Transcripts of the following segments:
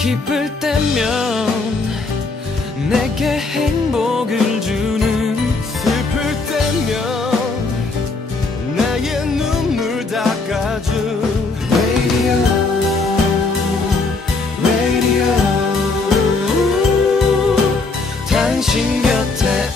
기쁠 때면 내게 행복을 주는 슬플 때면 나의 눈물 닦아준 당신 곁에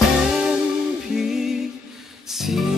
MBC